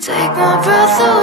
Take my breath away.